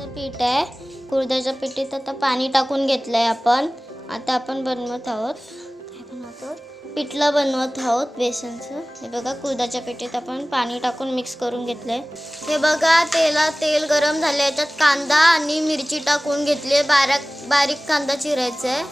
कुळदाचं पीठ आहे. कुळदाच्या पिठीत आता पाणी टाकून घेतलं आहे आपण. आता आपण बनवत आहोत. काय बनवतो पिठलं बनवत आहोत बेसनचं. हे बघा कुळदाच्या पिठीत आपण पाणी टाकून मिक्स करून घेतलं आहे हे बघा तेला तेल गरम झालं याच्यात कांदा आणि मिरची टाकून घेतली आहे. बारीक बारीक कांदा चिरायचा आहे.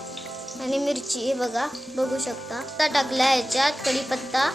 आणि मिरची हे बघा बघू शकता. आता टाकला याच्यात कढीपत्ता.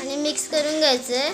आणि मिक्स करून घ्यायचं आहे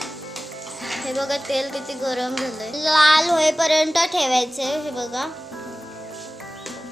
हे बघा तेल किती गरम झालंय. लाल होईपर्यंत ठेवायचे हे बघा.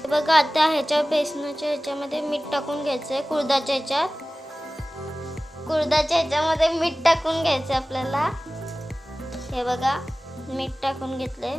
हे बघा आता ह्याच्या बेसनाच्या ह्याच्यामध्ये मीठ टाकून घ्यायचंय कुळदाच्या ह्याच्यात. कुळदाच्या ह्याच्यामध्ये मीठ टाकून घ्यायचं आपल्याला. हे बघा मीठ टाकून घेतलंय.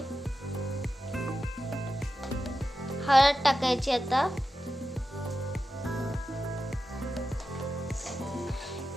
हळद टाकायची आता.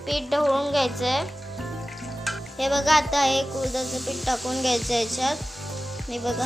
पीठ ढवळून घ्यायचंय हे बघा आता हे कुळदाचं पीठ टाकून घ्यायचं याच्यात. हे बघा.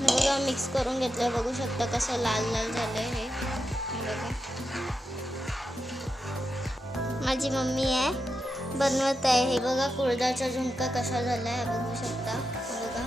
हे बघा मिक्स करून घेतलं बघू शकता कसं लाल लाल झालं हे. हे बघा. माझी मम्मी आहे. बनवत आहे. हे बघा कुळदाचा झुणका कसा झाला आहे बघू शकता. बघा.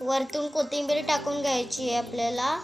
वरतून कोथिंबीर टाकून घ्यायची आहे आपल्याला.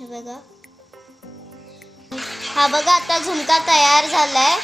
हे बघा. हा बघा आता झुणका तयार झालाय.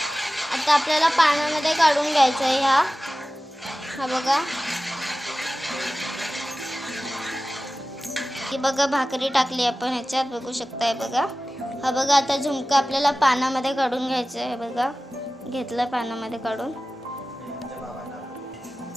आता आपल्याला पाण्यामध्ये काढून घ्यायचा आहे ह्या. हा बघा. ही बघा भाकरी टाकली आपण ह्याच्यात. बघू शकताय बघा. हा बघा आता झुणका आपल्याला पाण्यामध्ये काढून घ्यायचं आहे बघा घेतलं पाण्यामध्ये काढून.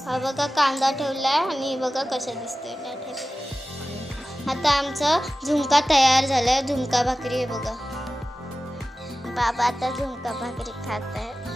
हा बघा कांदा ठेवला आहे आणि बघा कसं दिसतंय. त्या ठेव आता आमचा झुणका तयार झालाय. झुणका भाकरी आहे बघा. बाबा आता झुणका भाकरी खात आहेत